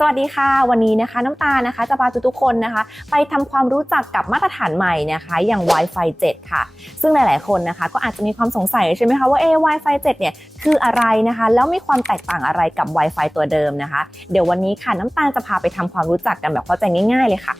สวัสดีค่ะ วันนี้นะคะน้ำตาลนะคะจะพาทุกๆคนนะคะ ไปทำความรู้จักกับมาตรฐานใหม่นะคะอย่าง Wi-Fi 7 ค่ะ ซึ่งหลายๆคนนะคะ ก็อาจจะมีความสงสัยใช่ไหมคะว่าเอ Wi-Fi 7 เนี่ยคืออะไรนะคะ แล้วมีความแตกต่างอะไรกับ Wi-Fi ตัวเดิมนะคะ เดี๋ยววันนี้ค่ะน้ำตาลจะพาไปทำความรู้จักกันแบบเข้าใจง่าย ๆ เลยค่ะ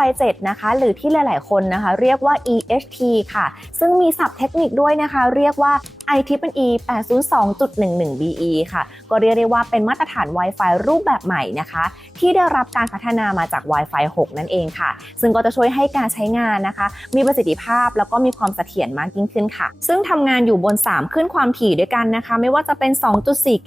Wi-Fi 7นะคะ หรือที่หลาย ๆ คนนะคะ เรียกว่า EHT ค่ะ ซึ่งมีศัพท์เทคนิคด้วยนะคะ เรียกว่า IEEE 802.11 BE ค่ะ ก็เรียกได้ว่าเป็นมาตรฐาน Wi-Fi รูปแบบใหม่นะคะ ที่ได้รับการพัฒนามาจาก Wi-Fi 6 นั่นเองค่ะ ซึ่งก็จะช่วยให้การใช้งานนะคะ มีประสิทธิภาพแล้วก็มีความเสถียรมากยิ่งขึ้นค่ะ ซึ่งทำงานอยู่บน 3 ขึ้นความถี่ด้วยกันนะคะ ไม่ว่าจะเป็น 2.4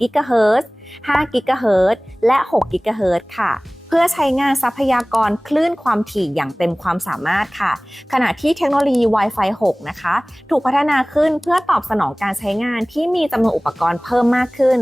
GHz 5 GHz และ 6 GHz ค่ะ พื่อใช้งานทรัพยากรคลื่นความถี่อย่างเต็มความสามารถค่ะ ขณะที่เทคโนโลยี Wi-Fi 6 นะคะ ถูกพัฒนาขึ้นเพื่อตอบสนองการใช้งานที่มีจำนวนอุปกรณ์เพิ่มมากขึ้น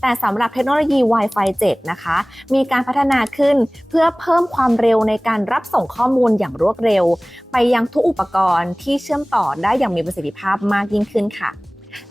แต่สำหรับเทคโนโลยี Wi-Fi 7 นะคะ มีการพัฒนาขึ้นเพื่อเพิ่มความเร็วในการรับส่งข้อมูลอย่างรวดเร็ว ไปยังทุกอุปกรณ์ที่เชื่อมต่อได้อย่างมีประสิทธิภาพมากยิ่งขึ้นค่ะ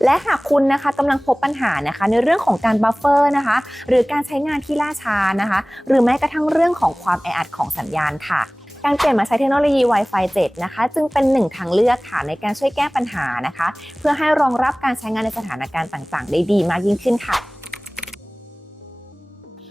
และหากคุณนะคะกำลังพบปัญหานะคะในเรื่องของการบัฟเฟอร์นะคะ หรือการใช้งานที่ล่าช้านะคะ หรือแม้กระทั่งเรื่องของความแออัดของสัญญาณค่ะการเปลี่ยนมาใช้เทคโนโลยี Wi-Fi 7 นะคะ จึงเป็นหนึ่งทางเลือกค่ะในการช่วยแก้ปัญหานะคะ เพื่อให้รองรับการใช้งานในสถานการณ์ต่างๆ ได้ดีมากยิ่งขึ้นค่ะ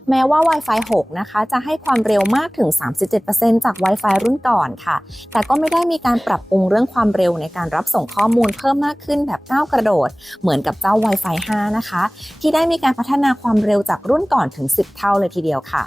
แม้ว่า Wi-Fi 6 นะคะ จะให้ความเร็วมากถึง 37%จาก Wi-Fi รุ่นก่อนค่ะ แต่ก็ไม่ได้มีการปรับปรุงเรื่องความเร็วในการรับส่งข้อมูลเพิ่มมากขึ้นแบบก้าวกระโดด เหมือนกับเจ้า Wi-Fi 5 นะคะ ที่ได้มีการพัฒนาความเร็วจากรุ่นก่อนถึง 10 เท่าเลยทีเดียวค่ะ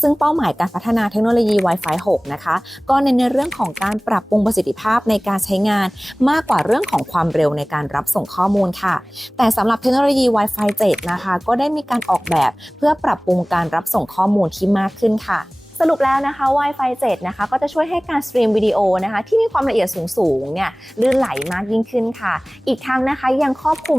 ซึ่งเป้าหมายการพัฒนาเทคโนโลยี Wi-Fi 6 นะคะ ก็เน้นในเรื่องของการปรับปรุงประสิทธิภาพในการใช้งาน มากกว่าเรื่องของความเร็วในการรับส่งข้อมูลค่ะ แต่สำหรับเทคโนโลยี Wi-Fi 7 นะคะ ก็ได้มีการออกแบบเพื่อปรับปรุงการรับส่งข้อมูลที่มากขึ้นค่ะ สรุปแล้วนะคะ Wi-Fi 7 นะคะ ก็จะช่วยให้การสตรีมวิดีโอนะคะ ที่มีความละเอียดสูงๆเนี่ยลื่นไหลมากยิ่งขึ้นค่ะ อีกทั้งนะคะยังครอบคลุม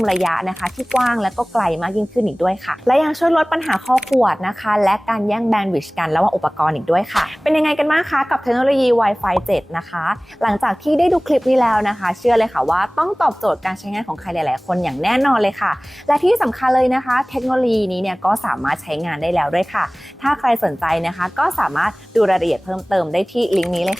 ระยะนะคะ ที่กว้างและก็ไกลมากยิ่งขึ้นอีกด้วยค่ะ และยังช่วยลดปัญหาข้อขวดนะคะ และการแย่งแบนด์วิดต์กันระหว่างอุปกรณ์อีกด้วยค่ะ เป็นยังไงกันบ้างคะกับเทคโนโลยี Wi-Fi 7 นะคะ หลังจากที่ได้ดูคลิปนี้แล้วนะคะ เชื่อเลยค่ะว่าต้องตอบโจทย์การใช้งานของใครหลาย ๆ คนอย่างแน่นอนเลยค่ะ และที่สำคัญเลยนะคะ เทคโนโลยีนี้เนี่ยก็สามารถใช้งานได้แล้วด้วยค่ะ ถ้าใครสนใจนะคะก็สาามารถดูรายละเอียดเพิ่มเติมได้ที่ลิงก์นี้เลย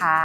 ค่ะ